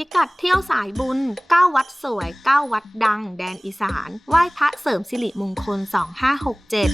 พิกัดเที่ยวสายบุญ 9 วัดสวย 9 วัดดัง แดนอีสาน ไหว้พระเสริมสิริมงคล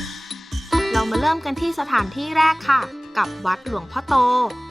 2567 เรามาเริ่มกันที่สถานที่แรกค่ะ กับวัดหลวงพ่อโต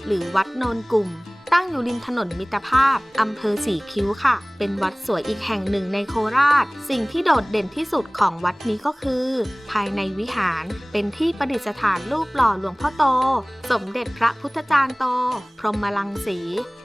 หรือวัดโนนกลุ่ม ตั้งอยู่ริมถนนมิตรภาพ อำเภอสีคิ้วค่ะ เป็นวัดสวยอีกแห่งหนึ่งในโคราช สิ่งที่โดดเด่นที่สุดของวัดนี้ก็คือ ภายในวิหารเป็นที่ประดิษฐานรูปหล่อหลวงพ่อโต สมเด็จพระพุทธจารย์โต พรหมลังสี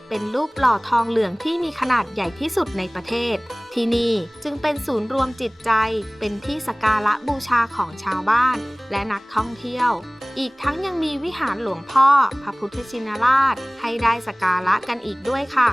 เป็นรูปหล่อทองเหลืองที่มีขนาดใหญ่ที่สุดในประเทศ ที่นี่จึงเป็นศูนย์รวมจิตใจ เป็นที่สักการะบูชาของชาวบ้านและนักท่องเที่ยว อีกทั้งยังมีวิหารหลวงพ่อ พระพุทธชินราช ให้ได้สักการะกันอีกด้วยค่ะ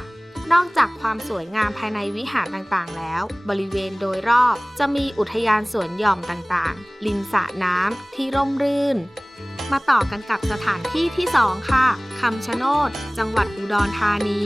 นอกจากความสวยงามภายในวิหารต่างๆ แล้ว บริเวณโดยรอบจะมีอุทยานสวนหย่อมต่างๆ ริมสระน้ำที่ร่มรื่น มาต่อกันกับสถานที่ที่ 2 ค่ะ คำชะโนด จังหวัดอุดรธานี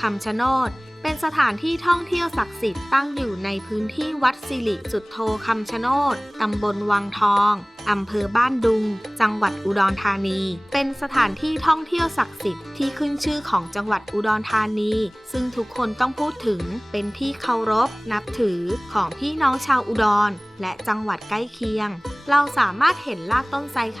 คำชะโนด เป็นสถานที่ท่องเที่ยวศักดิ์สิทธิ์ตั้งอยู่ในพื้นที่วัดสิริสุทโธคำชะโนด ตำบลวังทองอำเภอบ้านดุง จังหวัดอุดรธานี เป็นสถานที่ท่องเที่ยวศักดิ์สิทธิ์ที่ขึ้นชื่อของจังหวัดอุดรธานี ซึ่งทุกคนต้องพูดถึง เป็นที่เคารพนับถือของพี่น้องชาวอุดร และจังหวัดใกล้เคียงเราสามารถเห็นรากต้นไทรข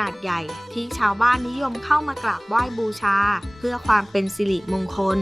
นาดใหญ่ ที่ชาวบ้านนิยมเข้ามากราบไหว้บูชา เพื่อความเป็นสิริมงคล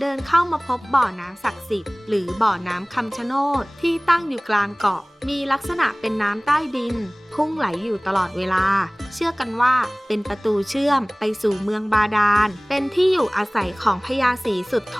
เดินเข้ามาพบบ่อน้ำศักดิ์สิทธิ์หรือบ่อน้ำคำชะโนดที่ตั้งอยู่กลางเกาะ มีลักษณะเป็นน้ำใต้ดิน พุ่งไหลอยู่ตลอดเวลา เชื่อกันว่าเป็นประตูเชื่อมไปสู่เมืองบาดาล เป็นที่อยู่อาศัยของพญาศรีสุดโท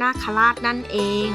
นาคราชนั่นเอง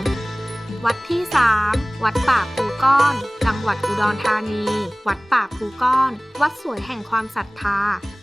วัดที่ 3 วัดป่าภู ก้อน จังหวัดอุดรธานี วัดป่าภูก้อน วัดสวยแห่งความศรัทธา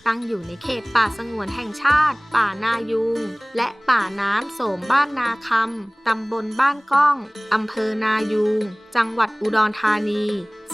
ตั้งอยู่ในเขตป่าสงวนแห่งชาติ ป่านายุง และป่าน้ำโสมบ้านนาคำตำบลบ้านก้องอำเภอนายุง จังหวัดอุดรธานี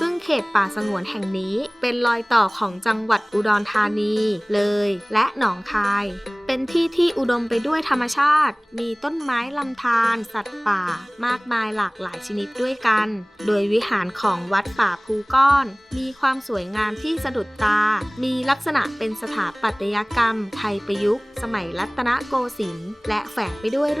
ซึ่งเขตป่าสงวนแห่งนี้เป็นรอยต่อของจังหวัดอุดรธานี เลย และหนองคาย เป็นที่ที่อุดมไปด้วยธรรมชาติ มีต้นไม้ลำธารสัตว์ป่า มากมายหลากหลายชนิดด้วยกัน โดยวิหารของวัดป่าภูก้อน มีความสวยงามที่สะดุดตา มีลักษณะเป็นสถาปัตยกรรม ไทยประยุกต์ สมัยรัตนโกสินทร์และแฝงไปด้วยเ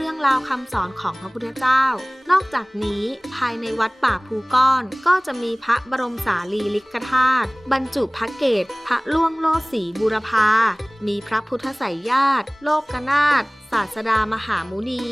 รื่องราวคำสอนของพระพุทธเจ้า นอกจากนี้ภายในวัดป่าภูก้อนก็จะมีพระบรมสารีริกธาตุบรรจุพระเกศพระล่วงโลสีบุรพา มีพระพุทธไสยญาติ โลกนาถศาสดามหามุนี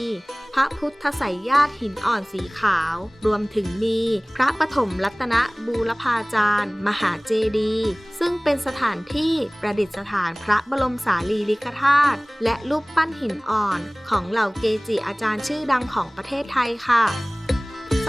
พระพุทธไสยญาติหินอ่อนสีขาว รวมถึงมี พระปฐมรัตนบูรพาจารย์ มหาเจดี ซึ่งเป็นสถานที่ประดิษฐานพระบรมสารีริกธาตุและรูปปั้นหินอ่อน ของเหล่าเกจิอาจารย์ชื่อดังของประเทศไทยค่ะ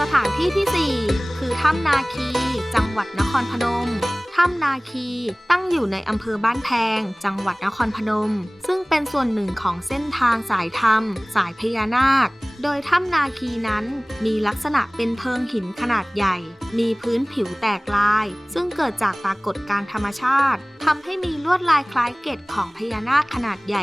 สถานที่ที่ 4 คือถ้ำนาคี จังหวัดนครพนม ถ้ำนาคีตั้งอยู่ในอำเภอบ้านแพง จังหวัดนครพนม ซึ่งเป็นส่วนหนึ่งของเส้นทางสายธรรม สายพญานาค โดยถ้ำนาคีนั้นมีลักษณะเป็นเพิงหินขนาดใหญ่ มีพื้นผิวแตกลาย ซึ่งเกิดจากปรากฏการธรรมชาติทำให้มีลวดลายคล้ายเกตของพญานาคขนาดใหญ่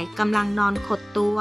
กำลังนอนขดตัว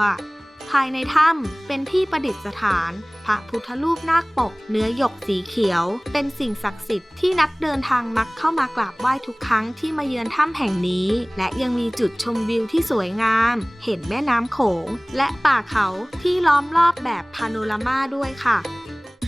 ภายในถ้ำเป็นที่ประดิษฐาน พระพุทธรูปนาคปก เนื้อหยกสีเขียว เป็นสิ่งศักดิ์สิทธิ์ที่นักเดินทางมักเข้ามากราบไหว้ทุกครั้งที่มาเยือนถ้ำแห่งนี้ และยังมีจุดชมวิวที่สวยงาม เห็นแม่น้ำโขง และป่าเขาที่ล้อมรอบแบบพาโนรามาด้วยค่ะ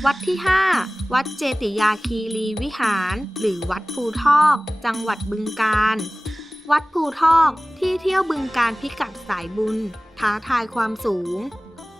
วัดที่ 5 วัดเจติยาคีรีวิหาร หรือวัดภูทอก จังหวัดบึงกาฬ วัดภูทอกที่เที่ยวบึงการพิกัดสายบุญ ท้าทายความสูง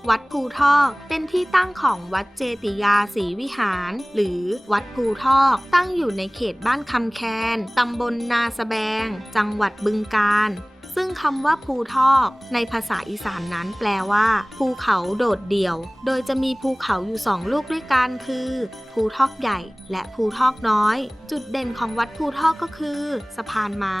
วัดภูทอกเป็นที่ตั้งของวัดเจติยาศรีวิหาร หรือวัดภูทอกตั้งอยู่ในเขตบ้านคำแคน ตำบลนาสแบง จังหวัดบึงกาฬ ซึ่งคำว่าภูทอกในภาษาอีสานนั้นแปลว่า ภูเขาโดดเดี่ยว โดยจะมีภูเขาอยู่สองลูกด้วยกันคือ ภูทอกใหญ่ และภูทอกน้อย จุดเด่นของวัดภูทอกก็คือ สะพานไม้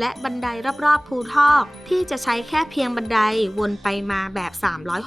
และบันไดรอบๆภูทอก ที่จะใช้แค่เพียงบันไดวนไปมาแบบ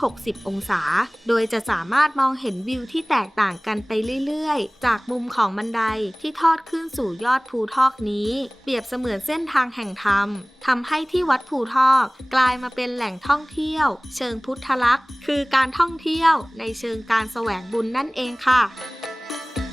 360 องศา โดยจะสามารถมองเห็นวิวที่แตกต่างกันไปเรื่อยๆ จากมุมของบันไดที่ทอดขึ้นสู่ยอดภูทอกนี้ เปรียบเสมือนเส้นทางแห่งธรรม ทำให้ที่วัดภูทอก กลายมาเป็นแหล่งท่องเที่ยว เชิงพุทธลักษณ์ คือการท่องเที่ยวในเชิงการแสวงบุญนั่นเองค่ะ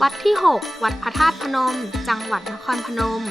วัดที่ 6 วัดพระธาตุพนม จังหวัดนครพนม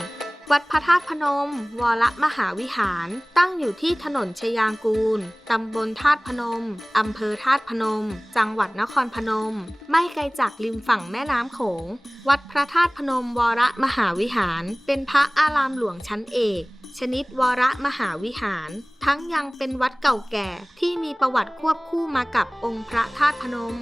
วัดพระธาตุพนม วรมหาวิหาร ตั้งอยู่ที่ถนนชยางกูล ตำบลธาตุพนม อำเภอธาตุพนม จังหวัดนครพนม ไม่ไกลจากริมฝั่งแม่น้ำโขง วัดพระธาตุพนม วรมหาวิหาร เป็นพระอารามหลวงชั้นเอก ชนิดวรมหาวิหาร ทั้งยังเป็นวัดเก่าแก่ที่มีประวัติควบคู่มากับองค์พระธาตุพนม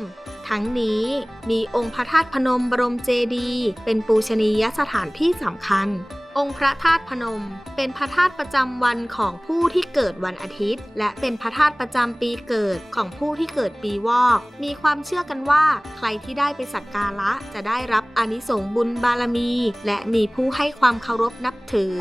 ทั้งนี้มีองค์พระธาตุพนมบรมเจดีย์เป็นปูชนียสถานที่สำคัญองค์พระธาตุพนม เป็นพระธาตุประจำวันของผู้ที่เกิดวันอาทิตย์ และเป็นพระธาตุประจำปีเกิดของผู้ที่เกิดปีวอก มีความเชื่อกันว่า ใครที่ได้ไปสักการะจะได้รับอานิสงส์บุญบารมี และมีผู้ให้ความเคารพนับถือ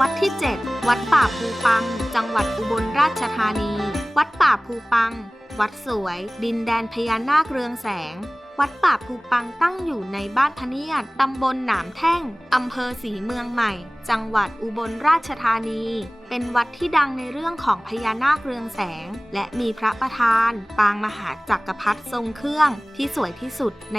วัดที่ 7 วัดป่าภูปัง จังหวัดอุบลราชธานี วัดป่าภูปัง วัดสวย ดินแดนพญานาคเรืองแสง วัดป่าภูปังตั้งอยู่ในบ้านพเนียดตำบลหนามแท่งอำเภอศรีเมืองใหม่ จังหวัดอุบลราชธานี เป็นวัดที่ดังในเรื่องของพญานาคเรืองแสง และมีพระประธาน ปางมหาจักรพรรดิทรงเครื่อง ที่สวยที่สุดใน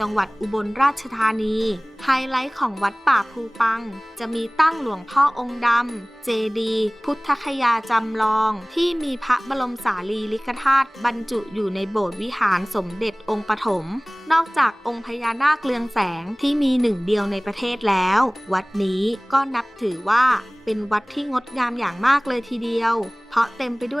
จังหวัดอุบลราชธานี ไฮไลท์ของวัดป่าภูปัง จะมีตั้งหลวงพ่อองค์ดำ เจดี พุทธคยาจำลอง ที่มีพระบรมสารีริกธาตุบรรจุอยู่ในโบสถ์วิหารสมเด็จองค์ปฐมนอกจากองค์พญานาคเรืองแสงที่มีหนึ่งเดียวในประเทศแล้ว วัดนี้ก็นับถือว่าเป็นวัดที่งดงามอย่างมากเลยทีเดียว เพราะเต็มไปด้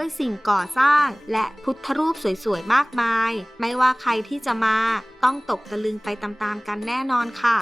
วยสิ่งก่อสร้าง และพุทธรูปสวยๆ มากมาย ไม่ว่าใครที่จะมาต้องตกตะลึงไปตามๆกันแน่นอนค่ะ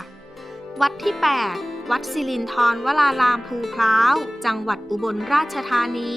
วัดที่ 8 วัดสิรินทรวรารามภูพร้าว จังหวัดอุบลราชธานี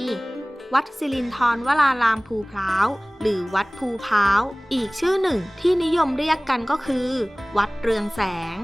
วัดสิรินทรวรารามภูพร้าว หรือวัดภูพร้าว อีกชื่อหนึ่งที่นิยมเรียกกันก็คือ วัดเรืองแสง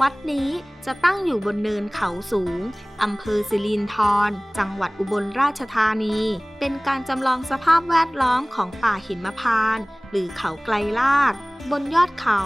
วัดนี้จะตั้งอยู่บนเนินเขาสูง อำเภอสิรินธร จังหวัดอุบลราชธานี เป็นการจำลองสภาพแวดล้อมของป่าหิมพานต์หรือเขาไกลลาด บนยอดเขา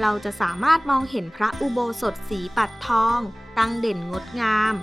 เราจะสามารถมองเห็นพระอุโบสถสีปัดทอง ตั้งเด่นงดงาม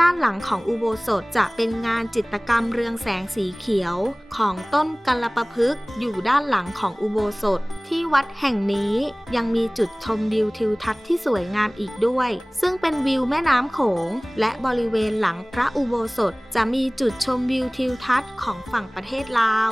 ด้านหลังของอุโบสถจะเป็นงานจิตรกรรมเรืองแสงสีเขียว ของต้นกัลปะพฤกษ์อยู่ด้านหลังของอุโบสถ ที่วัดแห่งนี้ยังมีจุดชมวิวทิวทัศน์ที่สวยงามอีกด้วย ซึ่งเป็นวิวแม่น้ำโขง และบริเวณหลังพระอุโบสถ จะมีจุดชมวิวทิวทัศน์ของฝั่งประเทศลาว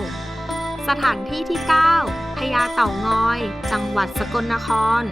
สถานที่ที่ 9พญาเต่างอย จังหวัดสกลนคร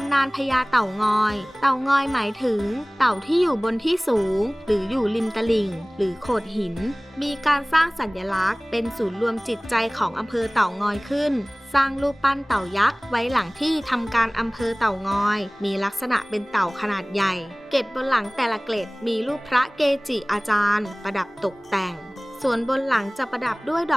ำนานพญาเต่างอย เต่างอยหมายถึง เต่าที่อยู่บนที่สูง หรืออยู่ริมตลิ่ง หรือโขดหิน มีการสร้างสัญลักษณ์ เป็นศูนย์รวมจิตใจของอำเภอเต่างอยขึ้น สร้างรูปปั้นเต่ายักษ์ไว้หลังที่ทำการอำเภอเต่างอย มีลักษณะเป็นเต่าขนาดใหญ่ เกตบนหลังแต่ละเกล็ดมีรูปพระเกจิอาจารย์ ประดับตกแต่ง ส่วนบนหลังจะประดับด้วยด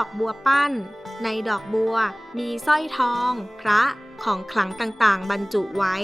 อกบัวปั้น ในดอกบัว มีสร้อยทอง พระ ของขลังต่างๆ บรรจุไว้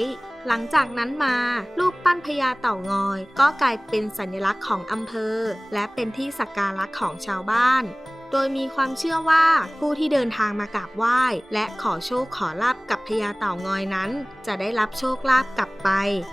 หลังจากนั้นมารูปปั้นพญาเต่างอย ก็กลายเป็นสัญลักษณ์ของอำเภอ และเป็นที่สักการะของชาวบ้าน โดยมีความเชื่อว่าผู้ที่เดินทางมากราบไหว้ และขอโชคขอลาบกับพญาเต่างอยนั้น จะได้รับโชคลาภกลับไป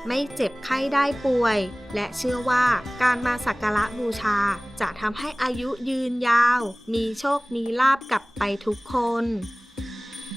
ไม่เจ็บไข้ได้ป่วย และเชื่อว่าการมาสักการะบูชา จะทำให้อายุยืนยาว มีโชคมีลาบกลับไปทุกคน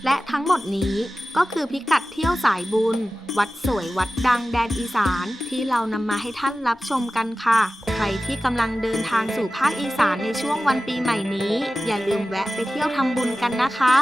และทั้งหมดนี้ก็คือพิกัดเที่ยวสายบุญ วัดสวยวัดดังแดนอีสานที่เรานำมาให้ท่านรับชมกันค่ะ ใครที่กำลังเดินทางสู่ภาคอีสานในช่วงวันปีใหม่นี้ อย่าลืมแวะไปเที่ยวทำบุญกันนะคะ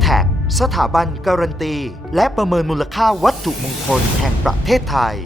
แท็กสถาบันการันตี และประเมินมูลค่าวัตถุมงคลแห่งประเทศไทย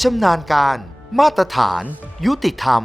ชำนาญการ มาตรฐาน ยุติธรรม